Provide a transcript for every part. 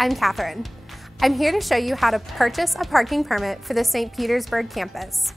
I'm Catherine. I'm here to show you how to purchase a parking permit for the St. Petersburg campus.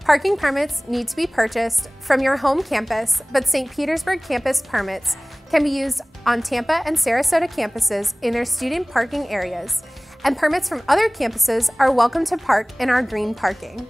Parking permits need to be purchased from your home campus, but St. Petersburg campus permits can be used on Tampa and Sarasota campuses in their student parking areas, and permits from other campuses are welcome to park in our green parking.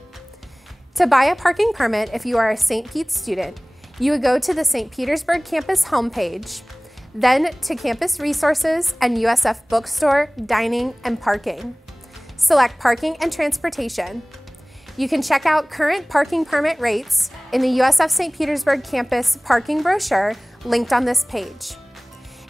To buy a parking permit if you are a St. Pete student, you would go to the St. Petersburg campus homepage, then to Campus Resources and USF Bookstore, Dining, and Parking. Select Parking and Transportation. You can check out current parking permit rates in the USF St. Petersburg campus parking brochure linked on this page.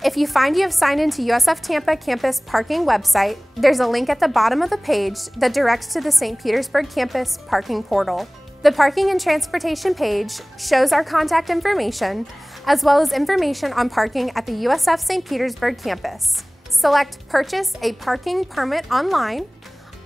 If you find you have signed into USF Tampa campus parking website, there's a link at the bottom of the page that directs to the St. Petersburg campus parking portal. The parking and transportation page shows our contact information, as well as information on parking at the USF St. Petersburg campus. Select Purchase a Parking Permit online.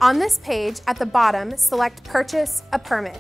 On this page, at the bottom, select Purchase a Permit.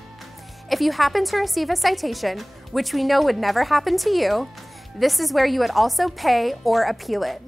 If you happen to receive a citation, which we know would never happen to you, this is where you would also pay or appeal it.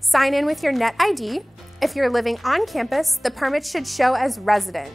Sign in with your net ID. If you're living on campus, the permit should show as resident.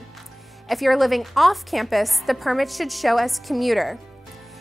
If you're living off campus, the permit should show as commuter.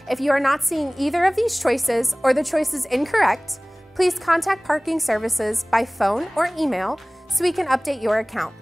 If you are not seeing either of these choices or the choice is incorrect, please contact Parking Services by phone or email so we can update your account.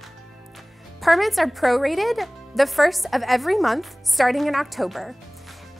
Permits are prorated the first of every month starting in October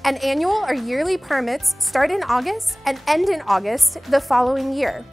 and annual or yearly permits start in August and end in August the following year.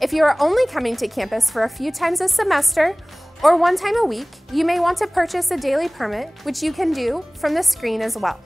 If you are only coming to campus for a few times a semester or one time a week, you may want to purchase a daily permit, which you can do from the screen as well.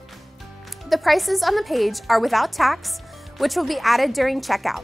The prices on the page are without tax, which will be added during checkout.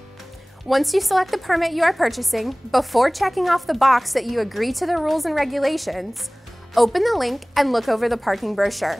Once you select the permit you are purchasing, before checking off the box that you agree to the rules and regulations, open the link and look over the parking brochure.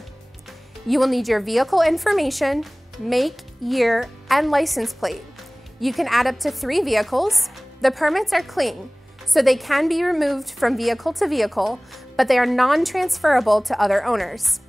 You will need your vehicle information, make, year, and license plate. You can add up to three vehicles. The permits are clean, so they can be removed from vehicle to vehicle, but they are non-transferable to other owners.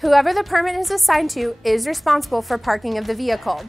Whoever the permit is assigned to is responsible for parking of the vehicle.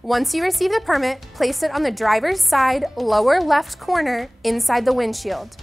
Once you receive the permit, place it on the driver's side lower left corner inside the windshield.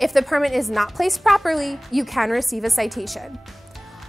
If the permit is not placed properly, you can receive a citation.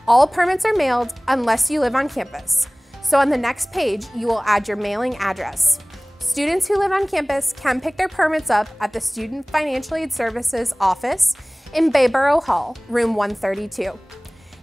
All permits are mailed unless you live on campus. So on the next page, you will add your mailing address. Students who live on campus can pick their permits up at the Student Financial Aid Services office in Bayboro Hall, room 132.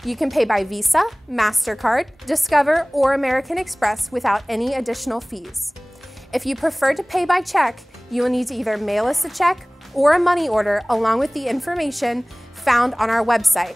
You can pay by Visa, MasterCard, Discover, or American Express without any additional fees. If you prefer to pay by check, you will need to either mail us a check or a money order along with the information found on our website.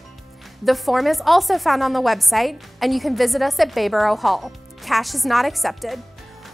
The form is also found on the website, and you can visit us at Bayboro Hall. Cash is not accepted.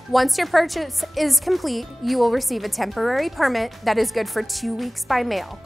Once your purchase is complete, you will receive a temporary permit that is good for two weeks by mail.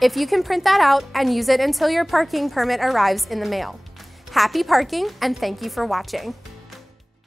If you can print that out and use it until your parking permit arrives in the mail. Happy parking and thank you for watching.